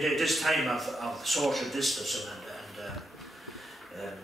At this time of, of social distancing and, and uh, um,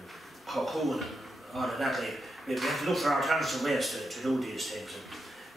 cocoon and all of that, we, have to look for alternative ways to, to do these things.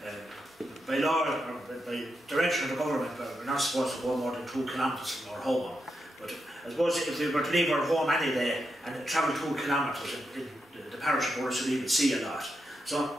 And, uh, by law, or by direction of the government, we're not supposed to go more than two kilometres from our home. But I suppose if we were to leave our home any day and travel two kilometres in, in the, parish of Borris, we would see a lot. So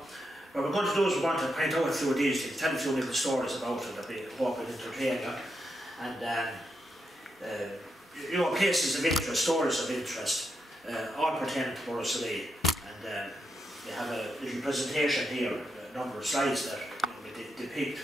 what we're going to do is we want to point out a few of these things, tell a few little stories about it that we hope will entertain you. And um, you know, places of interest, stories of interest, uh, all pertaining to Borrisoleigh. And um, we have a little presentation here, a number of slides that you know, depict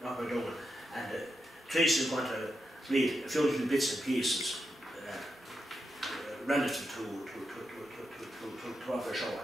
what we're doing. And uh, is going to read a few little bits and pieces uh, relative to, to, to, to, to, to, to, to we're showing.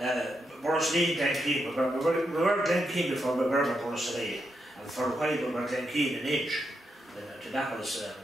Uh, Borrisoleigh, Glenkeen, we were, we were Glenkeen before we were Borrisoleigh. And for a while we were Glenkeen in age. Uh, that was um,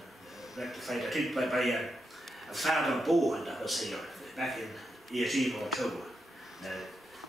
rectified, I think, by, by a, a father Bowen that was here back in 1802. Uh,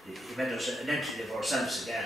he, he made us an entity of ourselves again.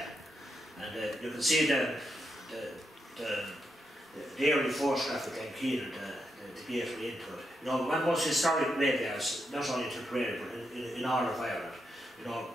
And uh, you can see the, the, the, the early photograph of Glenkeen and the, the, the gateway into it. You know, one most historic graveyards, not only in Tipperary, but in, in, in all of Ireland. You know,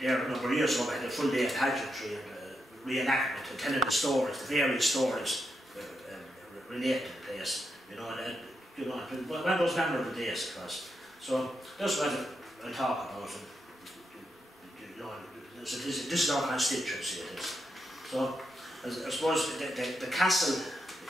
there a number of years ago, I had a full day of pageantry and uh, reenactment and telling the stories, the various stories related to the place, you know, and, you know, of those memorable days us. So that's what I talk about. And, you know, this, this, this is our constituency, it is. So I, suppose the, the, the castle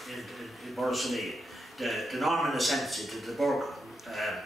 in, in, in the, the Norman ascendancy, the, the Burg um, uh,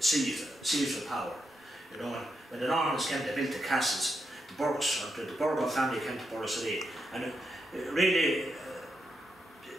seat, seat of power, you know, when the Normans came, they built the castles, the Burgs, the, the Burgo family came to Borrisoleigh, and uh, really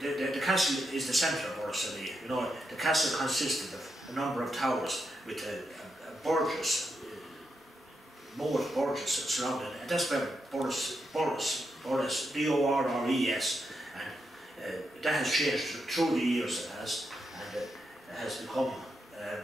the, the, the castle is the centre of Borrisoleigh. You know, the castle consisted of a number of towers with a, a, a Borges, uh, moat Borges surrounded, and that's where Boris, Boris, Boris, B-O-R-R-E-S, and uh, that has changed through the years, it has, and uh, has become um,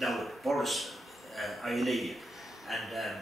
now Boris uh, and um,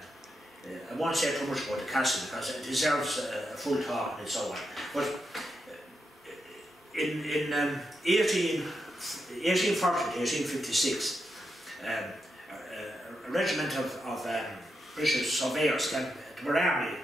uh, I won't say too much about the castle because it deserves a, a full talk and so on. But in, in um, 18, 1840 to 1856, um, a, a, regiment of, of um, British surveyors came to the army,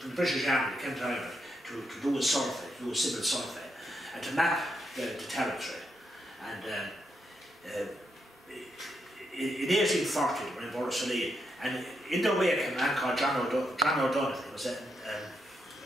to the British army came to Ireland to, to do a survey, do a civil survey, and to map the, the territory. And um, uh, in, in 1840, they were in Borrisoleigh, and in their wake came a man called John O'Donovan, he was an, um,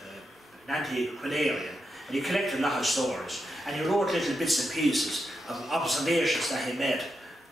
uh, an antiquarian, and he collected a lot of stories and he wrote little bits and pieces of observations that he made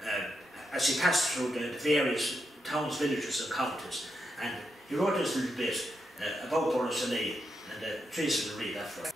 uh, as he passed through the, the, various towns, villages and counties and he wrote this little bit uh, about Borrisoleigh and uh, Teresa will read that for.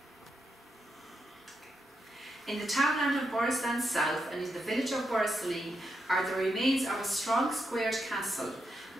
In the townland of Borrisland South and in the village of Borrisoleigh are the remains of a strong squared castle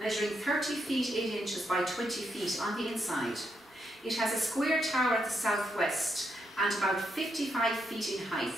measuring 30 feet 8 inches by 20 feet on the inside. It has a square tower at the southwest and about 55 feet in height.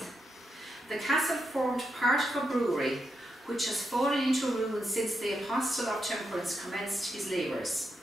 The castle formed part of a brewery which has fallen into ruin since the Apostle of Temperance commenced his labours.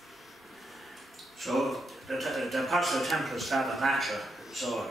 So the, the Apostle of Temperance a Matcher, so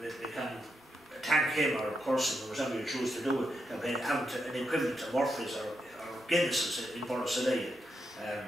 we, we can thank him or of course whatever you choose to do, uh, we have an equivalent of Murphy's or, or Guinness's in Borrisoleigh. Um,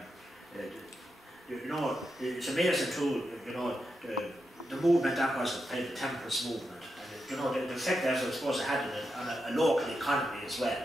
you know, it's amazing too, you know, the, the movement that was the temperance movement. And you know, the, the effect that I suppose it had on a, a, local economy as well.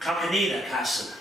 Clockanina Castle,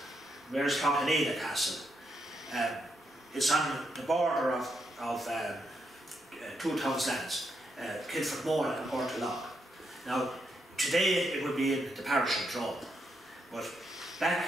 where's Clockanina Castle? Um, it's on the border of, of um, uh, two towns lands, uh, Kilfithmone and Portalock. Now, today it would be in the parish of Drum, but back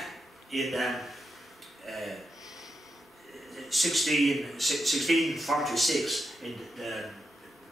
in um, uh, 16, 1646, in the,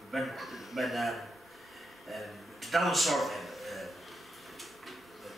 when, when um, um, the down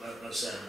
uh, was, um,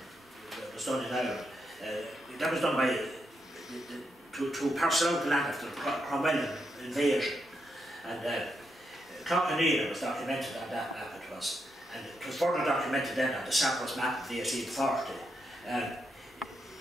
was done in Ireland, uh, that was done by the, the, to, to out land after the Cromwell invasion. And uh, was documented on that map it was. And it was further documented then on the Samples map of the 1840. Um,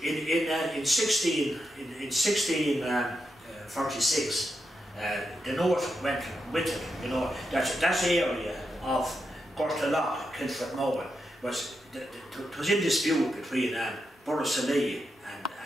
in, in, uh, in 16, in, in 1646, um, uh, uh, the north went with it, you know, that, that area of Gortalock, Kilfithmone, was, it was in dispute between um, and,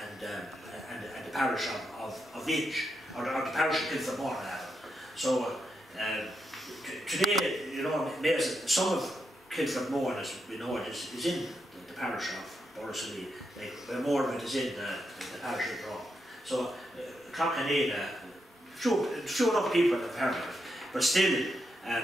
and, um, and, and the parish of, of, of Inch, or, or the parish of Kilfithmone, rather. So, today, you know, some of Kilfithmone, as we know it, is, is in the parish of Borrisoleigh, like, more of it is in the, the parish of Drum. So, uh, Clockanina, few, few enough people have heard of it, but still, um,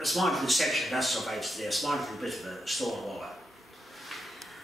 a small little section that survives today, a small little bit of a stone wall.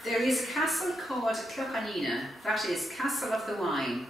There is a castle called Clockanina, that is Castle of the Wine,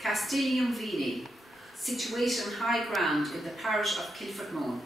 Castellium Vini, situated on high ground in the parish of Kilfithmone.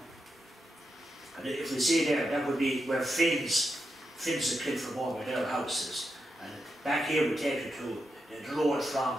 And if we see there, that would be where Finn's, Finn's and Kilfithmone were their houses. And back here we take you to the road from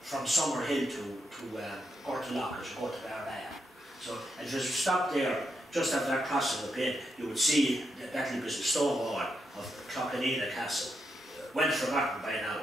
from Summerhill to, to um, as go to Barbaya. So, and if you stop there, just after that crossing the pin, you would see that, that little bit of stone wall of Clockanina Castle. Well forgotten by now.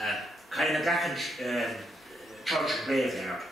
Uh, kind of blackened um, church and graveyard.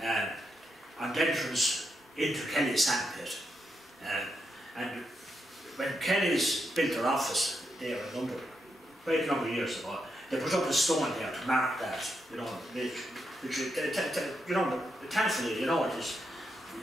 Um, and entrance into Kelly's sandpit. And when Kelly's built their office there a number, quite a number of years ago, they put up a stone there to mark that, you know, which, which you know, thankfully, you know, it is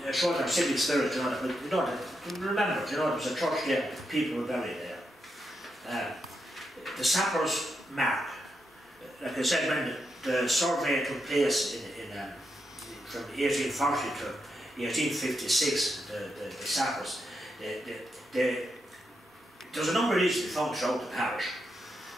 a showed their civic spirit, you know, but you know, remember, you know, there was a church there, people were buried there. Uh, the sappers mark, like I said, when the, the survey took place in, in um, from 1840 to 1856, the, the, the sappers, the, the, the, there's a number of these found throughout the parish,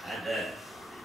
and uh,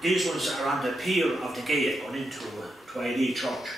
these ones are on the pier of the gate going into uh, Church.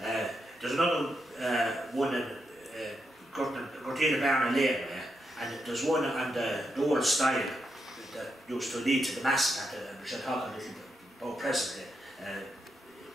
Uh, there's another uh, one in uh, Gortina Barna Lane there, and there's one on the, the style that used to lead to the mass at the, which I'm talking a little bit about presently, uh,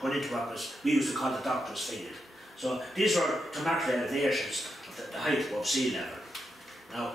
going into what was, we used to call the doctor's field. So these were to mark the elevations of the, the height above sea level. Now,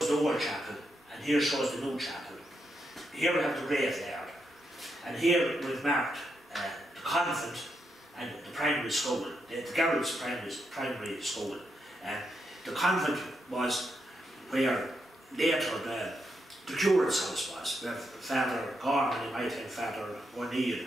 the old chapel, and here shows the new chapel here we have the graveyard, and here we've marked uh, the convent and the primary school, the, the Garrett's primary, primary school. Uh, the convent was where later the, the curate's house was, where Father Gorman and my time Father O'Neill,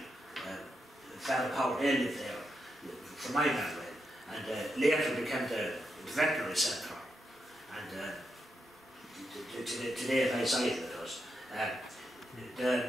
uh, Father Powell, they lived there, from my memory. And uh, later became the, the veterinary centre. And uh, today, as I cited it was. Uh, the, the,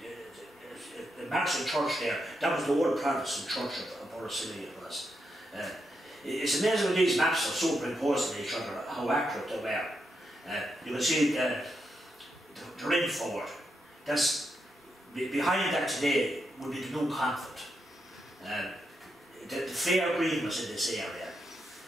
the, the Maxon Church there, that was the old Protestant church of, of Borrisoleigh it was. Uh, it's amazing these maps are superimposed on each other, how accurate they were. Uh, you can see the, the, the ring forward. That's, behind that today would be the new convent. Um, the, the fair green was in this area.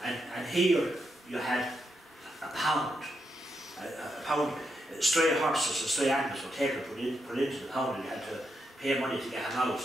And, and here you had a pound, a, a pound stray horses or stray animals were taken, put, in, put into the pound and you had to pay money to get them out.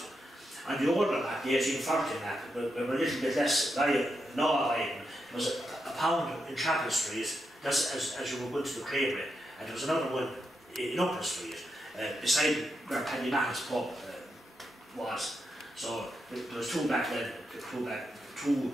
And the older map, the 1840 map, we were a little bit less law abiding. It was a, a, pound in Chapel Street, that's as, as you were going to the Creamery, and there was another one in Upper Street, uh, beside where Penny Mack's pub uh, was. So there was two back then, two back, two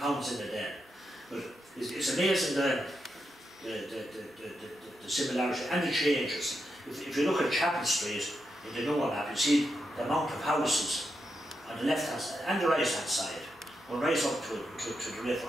pounds in the den. But it's, it's amazing the, the, the, the, the similarity and the changes. If, if you look at Chapel Street in the Noah map, you see the amount of houses on the left hand side and the right hand side will rise up to, to, to the river.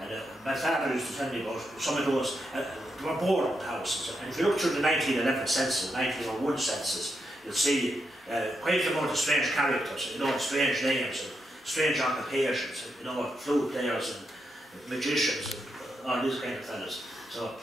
And uh, my father used to tell me about some of those, uh, they were boarded houses. And if you look through the 1911 census, 1901 census, you'll see uh, quite a amount of strange characters, you know, strange names and strange occupations, you know, flute players and magicians and all these kind of fellas. So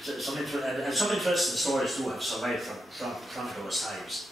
some, inter and some interesting stories do have survived from, from, from those times.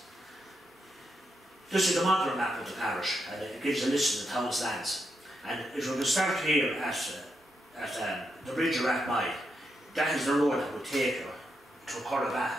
This is the modern map of the parish, and it gives a list of the town's lands. And if we start here at, uh, at um, the bridge of Rathmai, that is the road that would take you to Cordoba,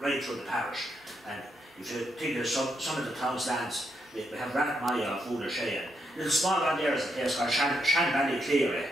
right through the parish. And if you think of some, some of the town's lands, we, have Rathmai or Funa Shean. Little small one there is a place called Shan, Valley Cleary.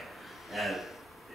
Uh,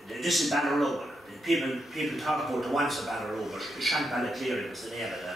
this is Bannerlogan people people talk about the once of Ballaroo, but Shanballa Clearing was the name of the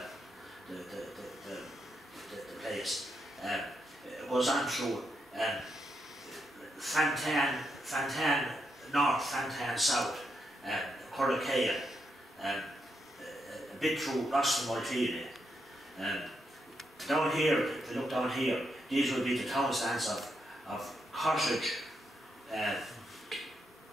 the, the, the, the, the, place. um, goes on through um, Fantan, Fantan North, Fantan South, um, Corricale, um, a bit through Roscoe Maltini. Um, down here, if you look down here, these will be the town stands of, of Cottage, uh,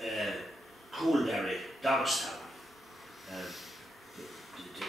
uh, Coolberry, Dogstown. Um,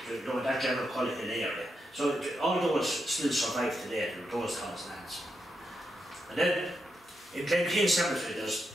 you know, that general Hill area. So all those still survive today, those town's lands. And then in Glenkeen Cemetery there's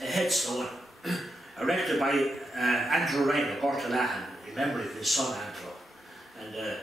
a headstone erected by uh, Andrew Ryan of Gortalahan, in memory of his son Andrew. And uh,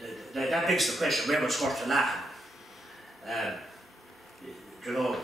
th- th- that begs the question, where was Gortalahan? Um, you know,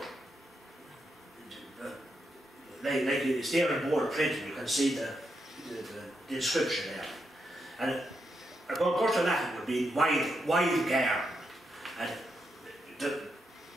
like, like it's there in bold print, you can see the, the, the, the inscription there. And a Gortalahan would be wild, wild garden. And the,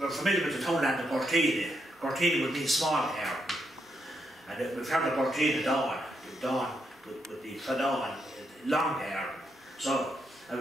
we're familiar with the townland of Gortini. Gortini would mean small garden. And uh, we found the Gortini dawn, the dawn would, would be for dawn, long garden. So I,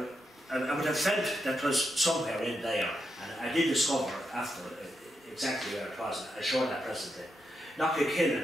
I, I would have felt that was somewhere in there. And I did discover after uh, exactly where it was. I showed that presently. Knockakillen.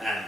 Um,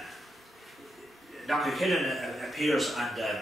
Knockakillen uh, appears on the,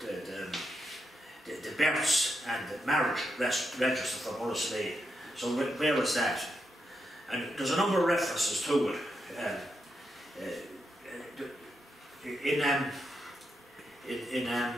the, the, the, the births and the marriage res- register for Borrisoleigh. So where, was that? And there's a number of references to it. Um, uh, uh, in um, in, in um,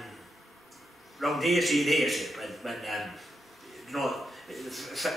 around 1880, when, when um, you know,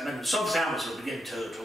when some farmers would begin to, to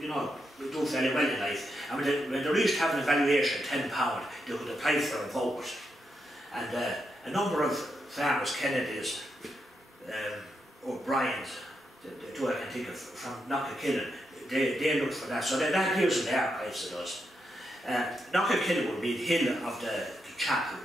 you know, do fairly well in life, when they, when they reached having a valuation of ten pound, they could apply for a vote. And uh, a number of farmers, Kennedy's, um, O'Brien's, the, two I can think of from Knockakillen, they, they looked for that. So that, that the archives to us. Uh, Knockakillen would be the hill of the, the chapel.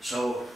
So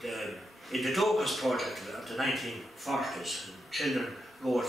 the, in the Dúchas project of the 1940s, children wrote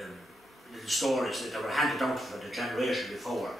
um, little stories that they were handed down for the generation before.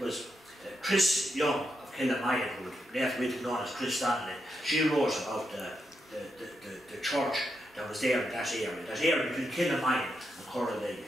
Was uh, Chris Young of Kilmayan, who later be known as Chris Donnelly, she wrote about the, the, the, the, church that was there in that area, that area between Kilmayan and Corraleigh.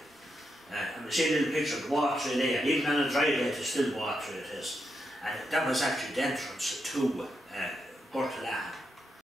Uh, and we see a little picture of the water there, and even on a dry day, it's still water it is. And that was actually the entrance to uh, Gortalahan.